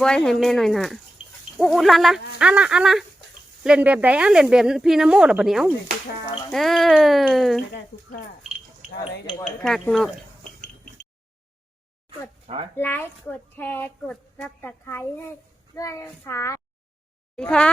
ปล่อยให้แม่หน่อยนะอู้อู้ละละอะละอะละเล่นแบบใดอะเล่นแบบพี่นโมล่ะบัดนี้เอ้าเออคักเนาะไลค์กดแชร์กดซับสไครต์ให้ด้วยนะคะสวัสดีค่ะ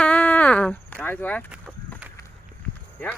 ตายสวยเสียง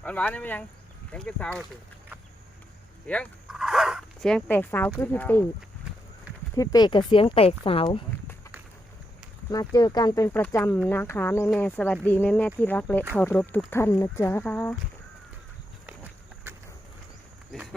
หวานหวานๆนี่มั้ยยังเสียงเป็นสาวสิเสียงเสียงแตกสาวคือพี่เป้พี่เป้กับเสียงแตกสาว มาเจอกันเป็นประจำนะคะแม่แม่ๆสวัสดีแม่แม่ๆที่รักและเคารพทุกท่านนะจ๊ะ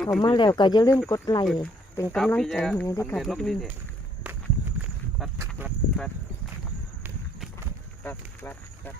เขามาแล้วก็อย่าลืมกดไลค์เป็นกำลังใจให้ด้วยค่ะทำเดือนลมพี่ดีสิปัดปัดปัดปัดปัดปัด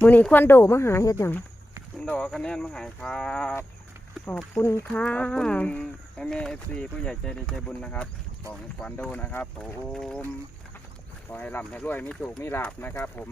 มือนี้ควันโดมาหาเฮ็ดหยังดอกคะแนนมาใหายครับ ขอบคุณค่ะขอบคุณแม่แม่เอฟซีผู้ใหญ่ใจดีใจบุญนะครับ ของขวัญโดนะครับผมขอให้ร่ำให้รวยมีโชคมีลาบนะครับ ผม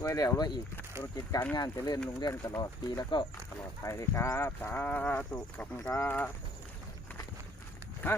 รวยแล้วรวยอีกธุรกิจการงานเจะเลื่อนลุงเรื่องตลอดปีแล้วก็ตลอดไปเลยครับสาธุขอบคุณครับฮะ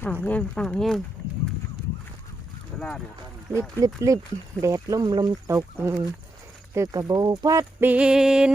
เปล่าแห้งเปล่าแห้งเวลาเดียวกันลิบลิบลิบแดดลมลมตก ตึกกระโบกพัดปีน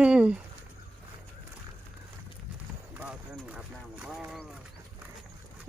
บ้าเพื่อนอาบน้ำหรือเปล่า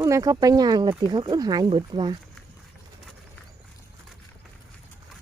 ว่าแม่เขาไปย่างละติเขาก็หายหมดว่ะ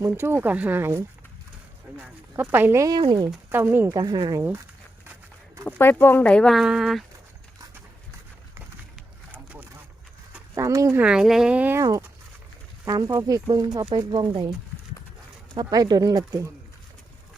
มุนชู้ก็หาย เขาไปแล้วนี่ เต้ามิ่งก็หาย เขาไปปองไดว่าสามคนเนาะเต้ามิ่งหายแล้วตามพ่อพิกบึงเขาไปปองไดเขาไปดนละติ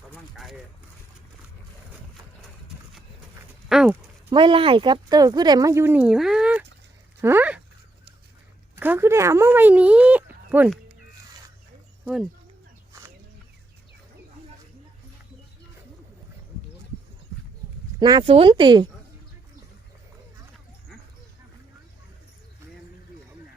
กำลังกายอ้าวไว้ไล่กับเตอคือได้มาอยู่หนี่วะ ฮะเขาคือได้เอามาไว้นี้พุ่นพุ่นนาศูนย์ติ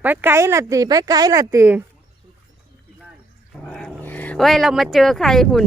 ไปไกลละติไปไกลละติไว้เรามาเจอใครพุ่น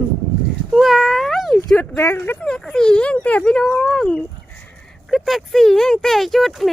ว้ายชุดแบกก็แท็กซี่เองแต่พี่น้อง คือแท็กซี่เองแต่ชุดแหม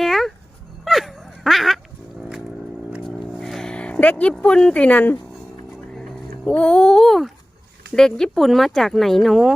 เด็กญี่ปุ่นตินันโอ้เด็กญี่ปุ่นมาจากไหนเนาะ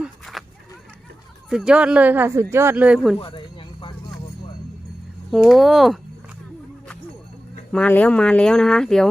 สุดยอดเลยค่ะ สุดยอดเลยพุ่นโอ้มาแล้วมาแล้วนะคะ เดี๋ยว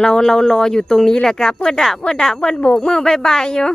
เราเรารออยู่ตรงนี้แหละครับเพื่อดะเพื่อดะเพื่อโบกมือบายบายอยู่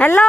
ฮัลโหล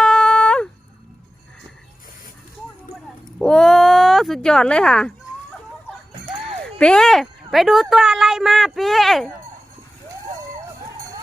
โอ้สุดยอดเลยค่ะปีไปดูตัวอะไรมาปี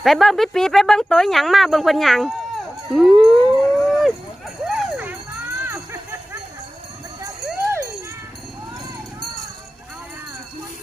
ไปเบิ้งพี่ปีไปเบิ้งตัวหยังมาเบิ้งคนหยัง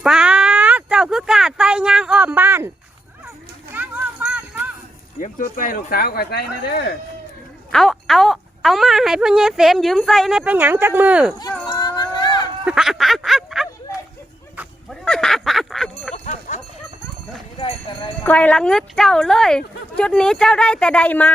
ป้าเจ้าคือกาดไตยางอ้อมบ้านเยี่ยมชุดไปลูกสาวคอยใส่นะเด้อ เอาเอาเอามา ให้พ่อเยเสมยืมใส่ในเป็นหยังจักมือคอยละงึดเจ้าเลย จุดนี้เจ้าได้แต่ใดมา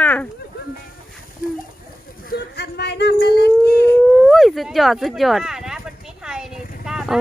อันไว้น้ำเล็กอุ้ยสุดยอดสุดยอดๆนะเป็นปีไทยนี่สิก้าโอ้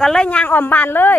ก็เลยยางอ่อมบานเลย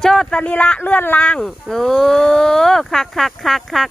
โชดสรีระเลื่อนลาง โอ้คักคักคักคัก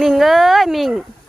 มิงเอ้ยมิงอืม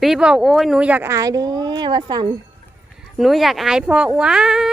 ปีบอกโอ้ยหนูอยากอายเด้วสันหนูอยากอายพ่ออ้ว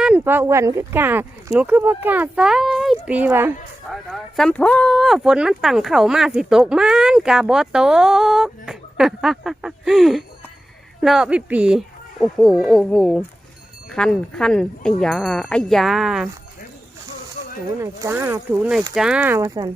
นพ่ออ้วนคือกาหนูคือพ่อกาใส่ปีว่าได้ได้สัมพ่อฝนมันตั้งเข่ามาสิตกมันกะบ่ตกเนาะพี่ปี โอ้โหโอ้โหคันคันไอ้ยาไอ้ยาถูหน่อยจ้าถูหน่อยจ้าวสัน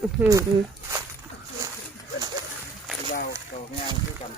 อื้อหือวาวโตงามคือกัน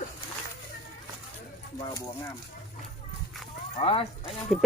วาวบวงงามไปไปยังสิไ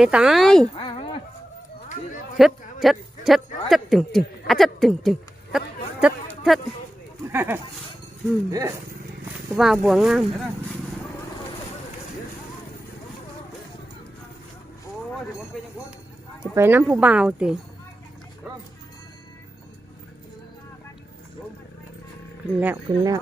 ขึ้นแล้วขึ้นแล้ว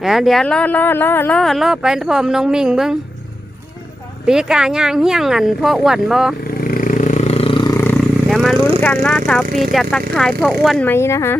เดี๋ยวเดี๋ยวล่อล่อล่อล่อล่อไปพร้อมน้องมิงเบิ้งปีกายางเฮี้ยงอันพ่ออ้วนบ่เดี๋ยวมาลุ้นกันว่าสาวปีจะตักทายพ่ออ้วนไหมนะคะ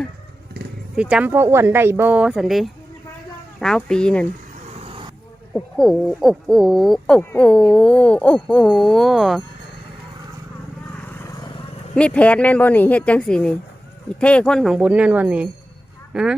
สิจำพ่ออ้วนได้บ่สันดีสาวปีนั่นโอ้โหโอ้โหโอ้โหโอ้โหมีแผนแม่นบ่นี่เฮ็ดจังสีนี่อีเท่คนของบุญแม่นวันนี่ ฮะ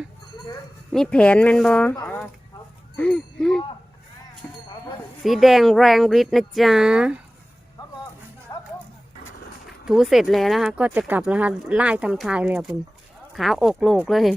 มีแผนแม่นบ่สีแดงแรงฤทธิ์นะจ๊ะ ถูเสร็จแล้วนะคะ ก็จะกลับแล้วค่ะไล่ทำทายแล้วคุณขาวอกโลกเลย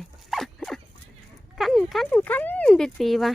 คันคันคันปีปีวะ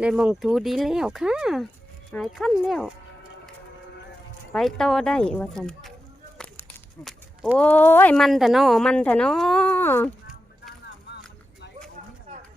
ได้มองถูดีแล้วค่ะ หายคันแล้ว ไปต่อได้ว่าสันโอ้ย มันแต่นอมันแต่นอ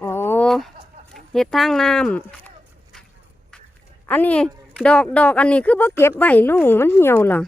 โอ้เห็ดทางน้ำอันนี้ดอกดอกอันนี้คือบ่เก็บไว้ลุงมันเหี่ยวล่ะ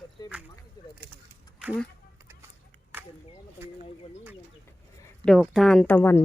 ดอกทานตะวัน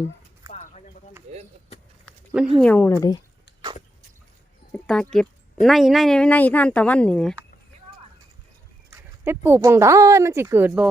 มันเหี่ยวเลยดิตาเก็บในในในในทานตะวันนี่ไงไปปลูกปองดอยมันสิเกิดบ่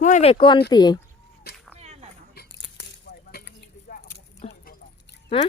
ห้อยไว้ก่อนติฮะ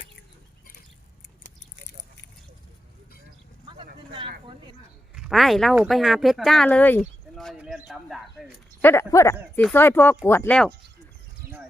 ไปเราไปหาเพชรจ้าเลยจะน้อยเรียนตำดากเลยเพื่อเพื่อสีซอยพ่อกวดแล้ว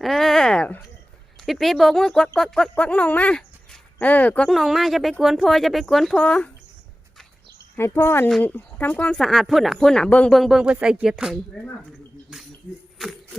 เออพี่ปีโบกมือกวักกวักกวักกวักน้องมา เออกวักน้องมาจะไปกวนพ่อจะไปกวนพ่อ ให้พ่อนทำความสะอาดพุ่นอะพุ่นอะเบิงเบิงเบิงเพื่อใส่เกียร์ถอย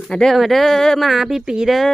มาเด้อมาเด้อมาหาพี่ปีเด้อ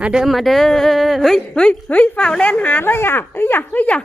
มาเด้อมาเด้อเฮ้ยเฮ้ยเฮ้ยฝ่าวเล่นหาเลยอะเฮ้ยอย่าเฮ้ยอย่า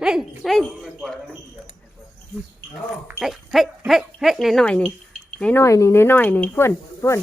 เฮ้ยเฮ้ยเฮ้ยเฮ้ยเฮ้ยเฮ้ยในหน่อยนี่ในหน่อยนี่ในหน่อยนี่พื่นพื่น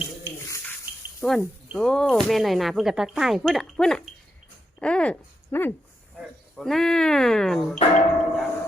พื่นโอ้แม่หน่อยหนาเพื่อนกับตักใต้พื่นอะพื่นอะเออนั่น นั่น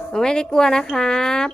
ผมไม่ได้กลัวนะครับ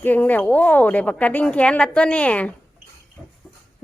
เก่งแล้วโอ้เดี๋ยวปากกระดิ่งแขนละตัวเนี่ย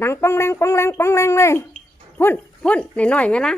ดังป้องแรงป้องแรงป้องแรงเลย พุ่นพุ่นหน่อยหน่อยไหมล่ะ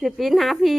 สิปีนหาพี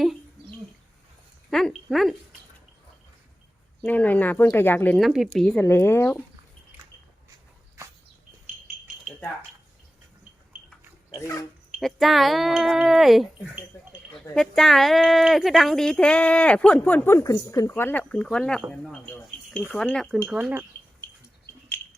นั่นนั่นแม่หน่อยหนาเพิ่นก็อยากเล่นน้ำพีปีซะแล้วจะจ้าจะดิ้งเพชรจ้าเอ้ย เพชรจ้าเอ้ยคือดังดีแท้พุ่นพุ่นพุ่นขึ้นขึ้นค้อนแล้วขึ้นค้อนแล้วขึ้นค้อนแล้วขึ้นค้อนแล้ว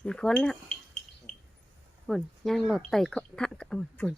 ขึ้นค้อนแล้วพุ่นย่างหลอดไตเขาทะโอ้พุ่น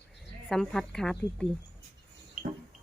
สัมผัสขาพี่ปี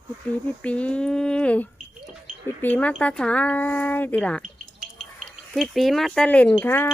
พี่ปีพี่ปีพี่ปีมาตาชายติละพี่ปีมาตาเล่นครั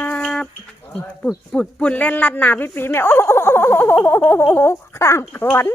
บปุ่นปุ่นปุ่นเล่นลัดหนาพี่ปีแม่โอ้โหข้ามขอน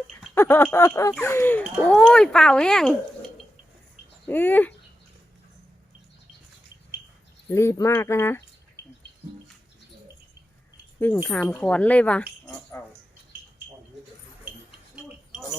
โอ้ยเป่าแห้งรีบมากนะคะวิ่งขามขอนเลยว่ะ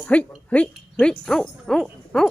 เฮ้ยเฮ้ยเฮ้ยเอาเอาเอา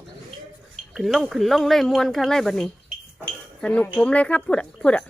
ขึ้นลงขึ้นลงเลยมวนค่ะเลยบัดนี้ สนุกผมเลยครับพูดอะพูดอะ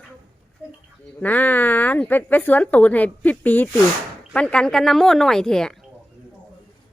นานไปไปสวนตูดให้พี่ปีติปันกันกันนโม่หน่อยเถอะ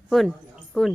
พุ่นพุ่น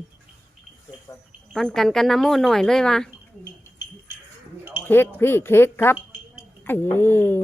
ปันกันกันนะโม่หน่อยเลยวะเค้กพี่เค้กครับไอ้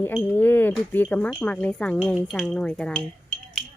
ไอ้พี่ปีก็มักมักเลยสั่งใหญ่สั่งหน่อยก็ได้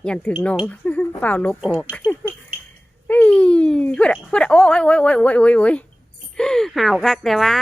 ยันถึงน้องเปล่าลบออกเฮ้ยพูดอะพูดอะโอ้ยโอ้ยโอ้ยโอ้ยโอ้ยโอ้ยห่าวคักแต่ว่า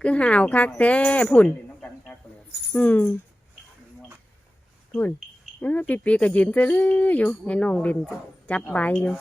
คือห่าวคักแต่ผุ่นอืมผุ่น ปีปีก็ยืนซื้ออยู่ให้น้องเด่นจับใบอยู่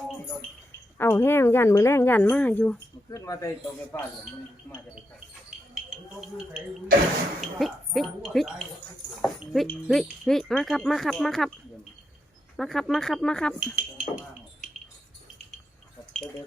เอาแห้งยันมือแรงยันมาอยู่ขึ้นมาแต่ตรงไฟฟ้าเลยมาจะได้ครับเฮ้ยเฮ้ยเฮ้ยเฮ้ยเฮ้ยเฮ้ยมาครับมาครับมาครับ มาครับมาครับมาครับ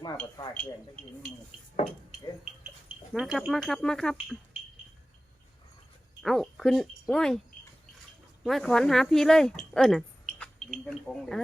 มากกว่าฟ้าแข็งตะกี้นี่มือมาครับมาครับมาครับ เอาขึ้นง่อย ง่อยขอนหาพี่เลย เออน่ะดินเป็นพงเลยเอ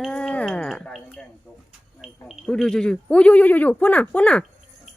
อตายแดงๆจบในพงอยู่อยู่อยู่อยู่อยู่อยู่อยู่พุ่นน่ะพุ่นน่ะ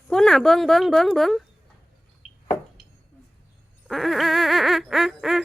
พุ่นน่ะเบิ้งเบิ้งเบิ้งเบิ้งอะอะอะอะอะอะ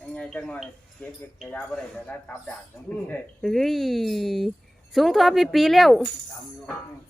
ยังไงจังหน่อยเก็บเก็บกระยาบ่ได้แต่ละตับด่างจังซี่เด้เฮ้ยสูงเท่าพี่ปีแล้ว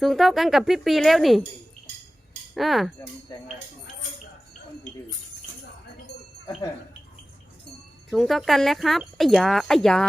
สูงเท่ากันกับพี่ปีแล้วนี่อ่า สูงเท่ากันแล้วครับอ้ยาอ้ยา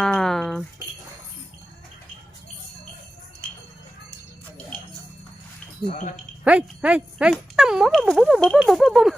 เฮ้ยเฮ้ยเฮ้ยตั้มบุบบุบบุบบุบบุบบุบบุบ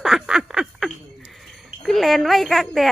ขึ้นแลนไว้กักเดะ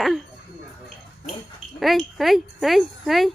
เฮ้ยเฮ้ยเฮ้ยเฮ้ย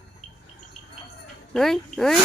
เฮ้ยเฮ้ย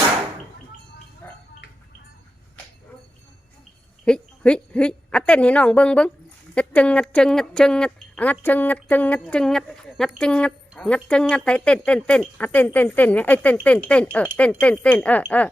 เฮ้ยเฮ้ยเฮ้ยอะเต้นให้น้องเบิ่งเบิ่งงัดจึงงัดจึงงัดจึงงัด งัดจึงงัดจึงงัดจึงงัดงัดจึงงัดงัดจึงงัดเต้นเต้นเต้นอะเต้นเต้นเต้นเอ้ยเต้นเต้นเต้นเออเต้นเต้นเต้นเออเออ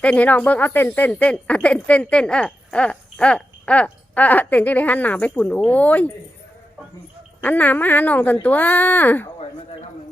เต้นให้น้องเบิ่งเอาเต้นเต้นเต้นอะเต้นเต้นเต้นเออเออเออเออเออเต้นจังได้หันหน้าไปฝุ่นโอ้ยหันหน้ามาหาน้องทันตัวเอาไว้มาได้ครับนึง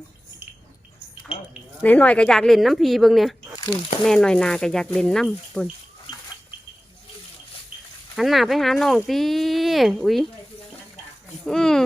ในหน่อยก็อยากเล่นน้ำพีเบิ่งเนี่ยแม่หน่อยนาก็อยากเล่นน้ำปุ่นหันหน้าไปหาน้องตีอุ้ย อืม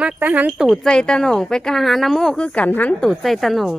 มักแต่หันตูดใจตาหนองไปกะหานาโมคือกันหันตูดใจตาหนอง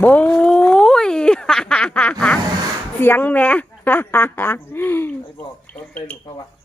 โบยเสียงแม่ไอ้บอกต้นไตลูก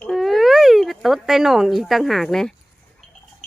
เอ้ยไปตดไตหนองอีกต่างหากเนี่ย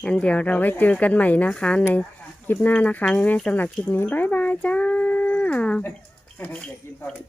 งั้นเดี๋ยวเราไว้เจอกันใหม่นะคะ ในคลิปหน้านะคะแม่สำหรับคลิปนี้บายบายจ้า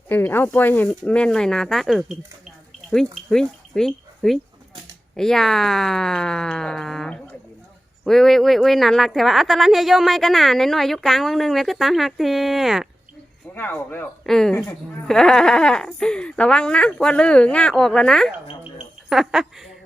เออเอาปล่อยให้แม่นหน่อยนาตาเออคุณหุยหุยหุ ยหุยอ้ยาเว้ยเว้ยเว้ยเว้ยน่ารักแต่ว่าอัตลันเฮยโยไม่กันน่ะในหน่อยๆอยู่กลางวังหนึงแม่คือตาหักเท่มันง่าออกแล้วเออระวังนะพอลือง่าออกแล้วนะ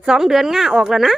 สองเดือนง่าออกแล้วนะ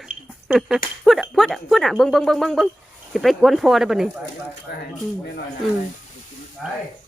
พูดอะพูดอะพูดอะเบิ้งเบิ้งเบิ้งเบิ้งเบิ้งจะไปกวนพอได้ปะนี่ก็ให้แม่หน่อยนะอืม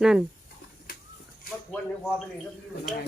นั่น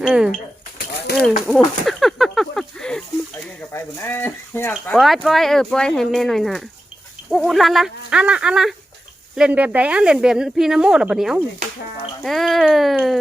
เออเออโอ้ไอ้นี่ก็ไปบุญแน่เนี่ยไปปล่อยปล่อยเออปล่อยให้แม่หน่อยนะอู้อู้ลันละอะละอะละเล่นแบบใดอะเล่นแบบพี่นโมหรอปะเนี่ยเออ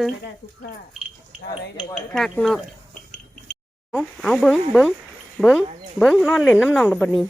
คักเนาะเอาเอาเบิ้งเบิ้งเบิ้งเบิ้งนอนเล่นน้ำนองหรอปะนี่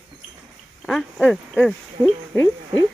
อะเออเออเฮ้ยเฮ้ยเฮ้ย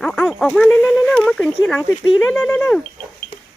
เอาเอาออกมาเร็วเร็วเร็วเร็วมาขึ้นขี้หลังปีปีเร็วเร็วเร็วเร็ว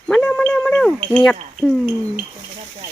มาเร็วมาเร็วมาเร็วเงียบอืม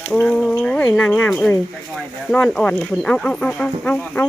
โอ้ยนางงามเอ้ยไปง่อนอนอ่อนผุนเอาเอาเอาเอาเอาเอา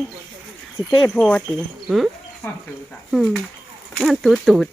สิเต้พอติหืมถือสายหืมนั่นตูดตูด